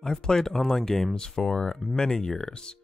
I've played online games for many years,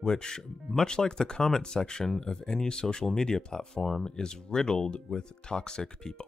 which, much like the comment section of any social media platform, is riddled with toxic people.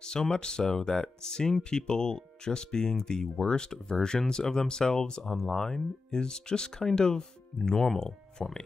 So much so that seeing people just being the worst versions of themselves online is just kind of normal for me.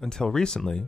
Until recently,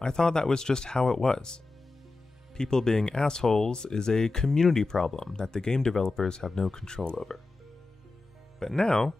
I thought that was just how it was. People being assholes is a community problem that the game developers have no control over. But now,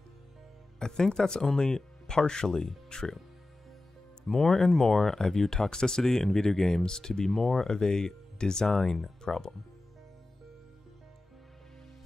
I think that's only partially true. More and more, I view toxicity in video games to be more of a design problem.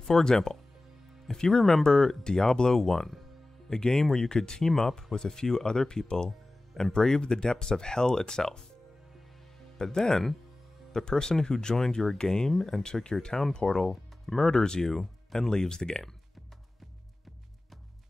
For example, if you remember Diablo 1, a game where you could team up with a few other people and brave the depths of hell itself. But then, the person who joined your game and took your town portal murders you and leaves the game.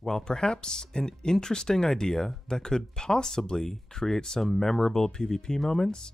While perhaps an interesting idea that could possibly create some memorable PvP moments,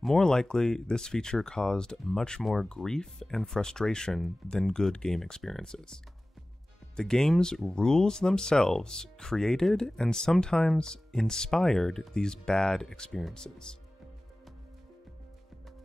more likely this feature caused much more grief and frustration than good game experiences. The game's rules themselves created and sometimes inspired these bad experiences.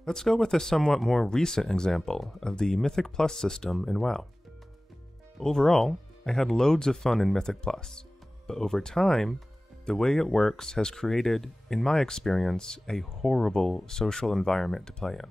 Let's go with a somewhat more recent example of the Mythic Plus system in WoW. Overall, I had loads of fun in Mythic Plus, but over time, the way it works has created, in my experience, a horrible social environment to play in.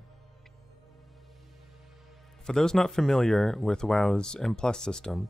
For those not familiar with WoW's M Plus system,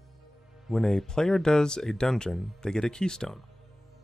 when a player does a dungeon, they get a keystone,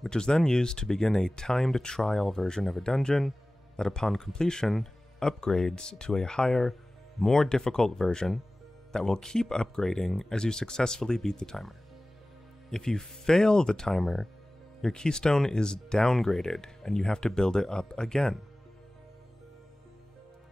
which is then used to begin a timed trial version of a dungeon that upon completion upgrades to a higher, more difficult version that will keep upgrading as you successfully beat the timer. If you fail the timer, your keystone is downgraded and you have to build it up again.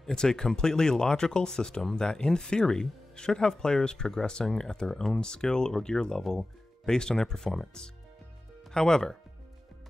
It's a completely logical system that, in theory, should have players progressing at their own skill or gear level based on their performance. However,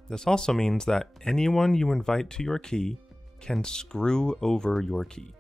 this also means that anyone you invite to your key can screw over your key.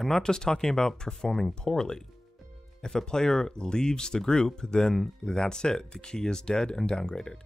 I'm not just talking about performing poorly. If a player leaves the group, then that's it, the key is dead and downgraded.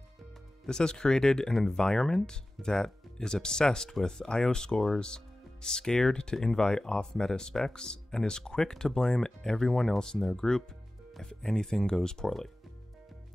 This has created an environment that is obsessed with IO scores, scared to invite off meta specs, and is quick to blame everyone else in their group if anything goes poorly.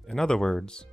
In other words,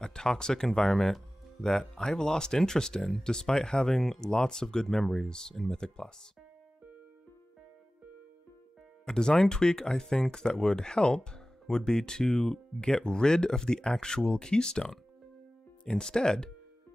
a toxic environment that I've lost interest in despite having lots of good memories in Mythic Plus. A design tweak I think that would help would be to get rid of the actual keystone. Instead,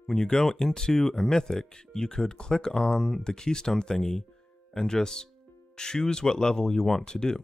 when you go into a mythic, you could click on the keystone thingy and just choose what level you want to do.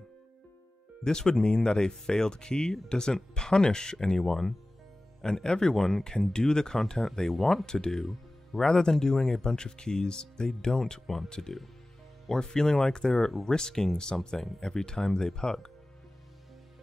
This would mean that a failed key doesn't punish anyone, and everyone can do the content they want to do rather than doing a bunch of keys they don't want to do or feeling like they're risking something every time they pug.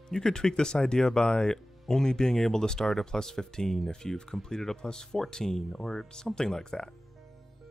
You could tweak this idea by only being able to start a plus 15 if you've completed a plus 14 or something like that.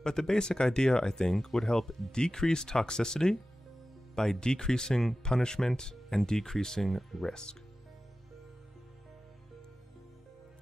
But the basic idea, I think, would help decrease toxicity by decreasing punishment and decreasing risk.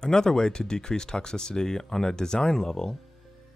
Another way to decrease toxicity on a design level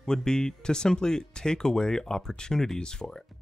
would be to simply take away opportunities for it.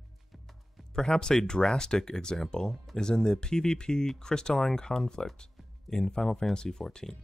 Perhaps a drastic example is in the PvP Crystalline Conflict in Final Fantasy XIV,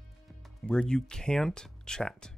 where you can't chat.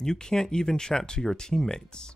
You can't even chat to your teammates.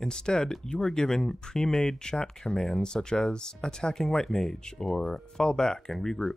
Instead, you are given pre made chat commands such as attacking White Mage or fall back and regroup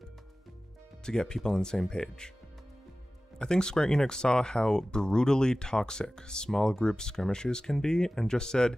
to get people on the same page. I think Square Enix saw how brutally toxic small group skirmishes can be and just said,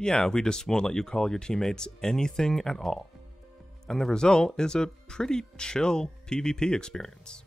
yeah, we just won't let you call your teammates anything at all. And the result is a pretty chill PvP experience.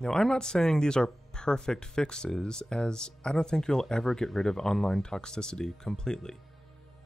Now, I'm not saying these are perfect fixes, as I don't think you'll ever get rid of online toxicity completely.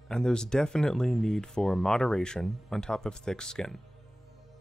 And there's definitely need for moderation on top of thick skin.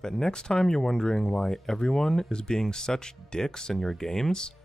But next time you're wondering why everyone is being such dicks in your games,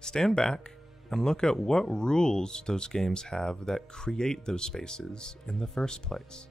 stand back and look at what rules those games have that create those spaces in the first place.